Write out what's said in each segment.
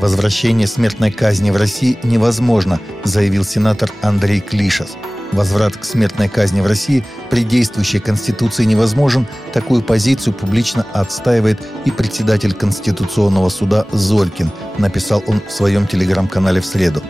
Возвращение смертной казни в России невозможно, заявил сенатор Андрей Клишес. Возврат к смертной казни в России при действующей Конституции невозможен. Такую позицию публично отстаивает и председатель Конституционного суда Золькин, написал он в своем телеграм-канале в среду.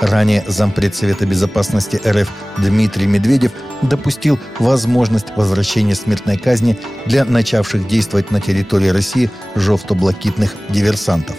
Ранее зампред Совета Безопасности РФ Дмитрий Медведев допустил возможность возвращения смертной казни для начавших действовать на территории России жовто-блокитных диверсантов.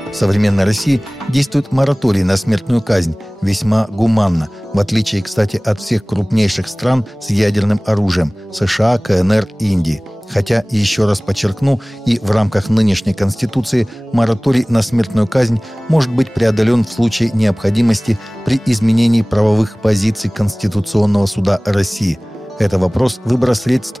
В современной России действует мораторий на смертную казнь, весьма гуманно, в отличие, кстати, от всех крупнейших стран с ядерным оружием – США, КНР, Индии – Хотя, еще раз подчеркну, и в рамках нынешней Конституции мораторий на смертную казнь может быть преодолен в случае необходимости при изменении правовых позиций Конституционного суда России. Это вопрос выбора средств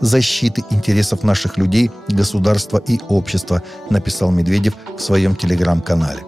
защиты интересов наших людей, государства и общества, написал Медведев в своем телеграм-канале.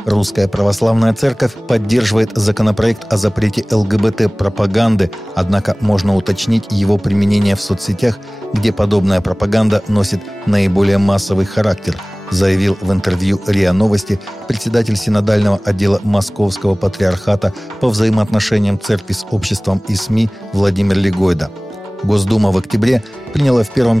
Русская православная церковь поддерживает законопроект о запрете ЛГБТ-пропаганды, однако можно уточнить его применение в соцсетях, где подобная пропаганда носит наиболее массовый характер, заявил в интервью РИА Новости председатель синодального отдела Московского патриархата по взаимоотношениям церкви с обществом и СМИ Владимир Легойда – Госдума в октябре приняла в первом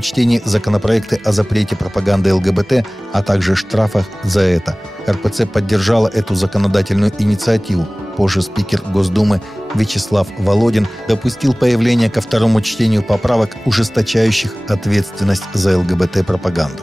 чтении законопроекты о запрете пропаганды ЛГБТ, а также штрафах за это. РПЦ поддержала эту законодательную инициативу. Позже спикер Госдумы Вячеслав Володин допустил появление ко второму чтению поправок, ужесточающих ответственность за ЛГБТ-пропаганду.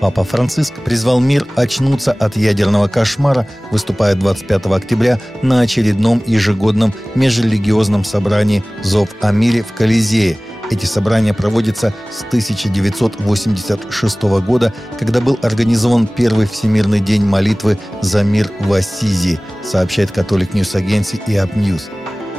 Папа Франциск призвал мир очнуться от ядерного кошмара, выступая 25 октября на очередном ежегодном межрелигиозном собрании «Зов о мире» в Колизее. Эти собрания проводятся с 1986 года, когда был организован первый Всемирный день молитвы за мир в Ассизи, сообщает Catholic News Agency и AP News.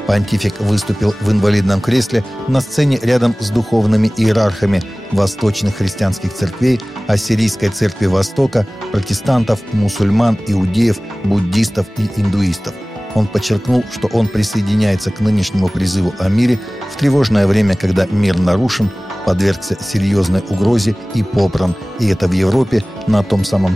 Понтифик выступил в инвалидном кресле на сцене рядом с духовными иерархами восточных христианских церквей, Ассирийской церкви Востока, протестантов, мусульман, иудеев, буддистов и индуистов. Он подчеркнул, что он присоединяется к нынешнему призыву о мире в тревожное время, когда мир нарушен, подвергся серьезной угрозе и попран. И это в Европе, на том самом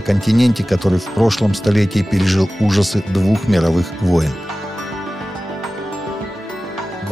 континенте, который в прошлом столетии пережил ужасы двух мировых войн.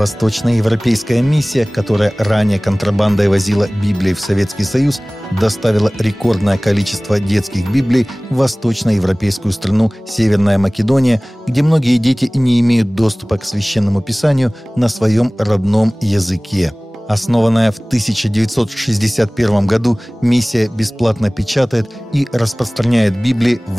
Восточноевропейская миссия, которая ранее контрабандой возила Библии в Советский Союз, доставила рекордное количество детских Библий в восточноевропейскую страну Северная Македония, где многие дети не имеют доступа к священному писанию на своем родном языке. Основанная в 1961 году, миссия бесплатно печатает и распространяет Библии в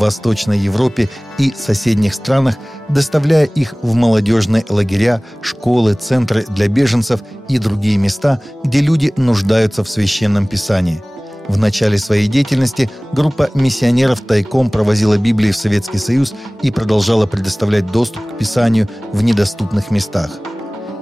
Восточной Европе и соседних странах, доставляя их в молодежные лагеря, школы, центры для беженцев и другие места, где люди нуждаются в священном писании. В начале своей деятельности группа миссионеров тайком провозила Библии в Советский Союз и продолжала предоставлять доступ к Писанию в недоступных местах –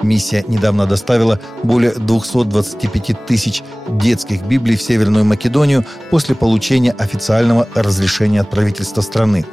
Миссия недавно доставила более 225 тысяч детских Библий в Северную Македонию после получения официального разрешения от правительства страны.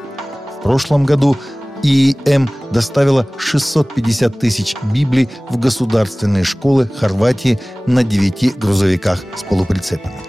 В прошлом году ИИМ доставила 650 тысяч Библий в государственные школы Хорватии на 9 грузовиках с полуприцепами.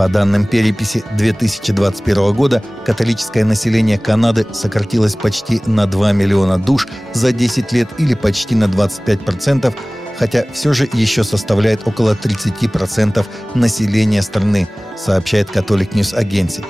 По данным переписи 2021 года, католическое население Канады сократилось почти на 2 миллиона душ за 10 лет или почти на 25%, хотя все же еще составляет около 30% населения страны, сообщает Catholic News Agency.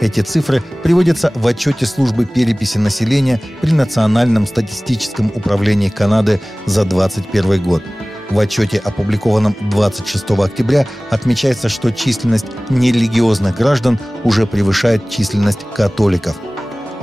Эти цифры приводятся в отчете службы переписи населения при Национальном статистическом управлении Канады за 2021 год – в отчете, опубликованном 26 октября, отмечается, что численность нерелигиозных граждан уже превышает численность католиков.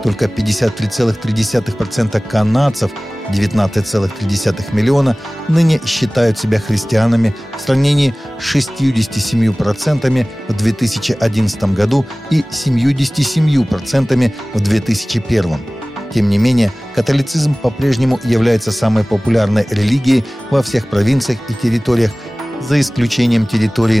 Только 53,3% канадцев, 19,3 миллиона, ныне считают себя христианами в сравнении с 67% в 2011 году и 77% в 2001 тем не менее, католицизм по-прежнему является самой популярной религией во всех провинциях и территориях, за исключением территории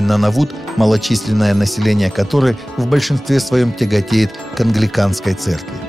Нанавуд, малочисленное население которой в большинстве своем тяготеет к англиканской церкви.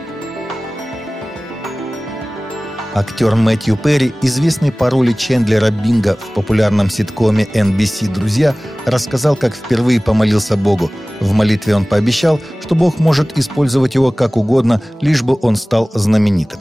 Актер Мэтью Перри, известный по роли Чендлера Бинга в популярном ситкоме NBC «Друзья», рассказал, как впервые помолился Богу. В молитве он пообещал, что Бог может использовать его как угодно, лишь бы он стал знаменитым.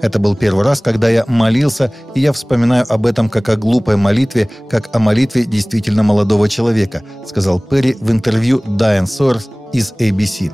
Это был первый раз, когда я молился, и я вспоминаю об этом как о глупой молитве, как о молитве действительно молодого человека, сказал Перри в интервью Дайан Сойерс из ABC.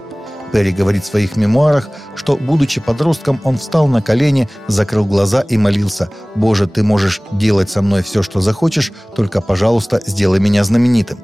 Перри говорит в своих мемуарах, что, будучи подростком, он встал на колени, закрыл глаза и молился «Боже, ты можешь делать со мной все, что захочешь, только, пожалуйста, сделай меня знаменитым».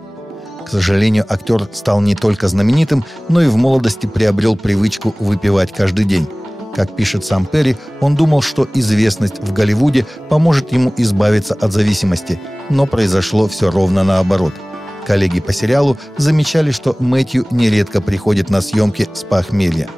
К сожалению, актер стал не только знаменитым, но и в молодости приобрел привычку выпивать каждый день. Как пишет сам Перри, он думал, что известность в Голливуде поможет ему избавиться от зависимости, но произошло все ровно наоборот – Коллеги по сериалу замечали, что Мэтью нередко приходит на съемки с похмелья.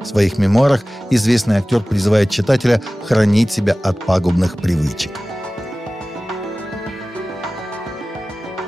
В своих мемуарах известный актер призывает читателя хранить себя от пагубных привычек.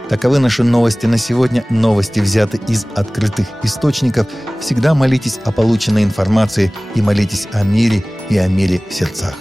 Таковы наши новости на сегодня. Новости взяты из открытых источников. Всегда молитесь о полученной информации и молитесь о мире и о мире в сердцах.